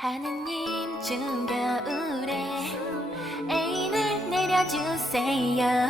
하느님 중겨울에 애인을 내려주세요.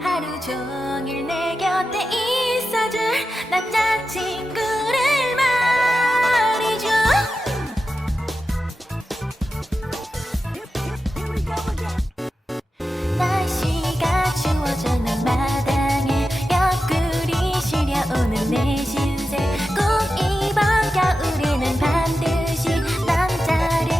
하루 종일 내 곁에 있어줄 남자친구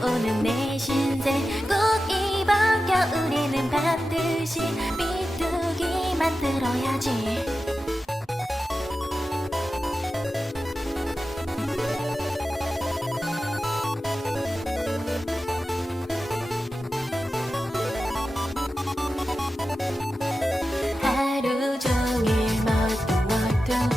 오는 내 신세. 꼭 이번 겨울에는 반드시 비뚜기 만들어야지.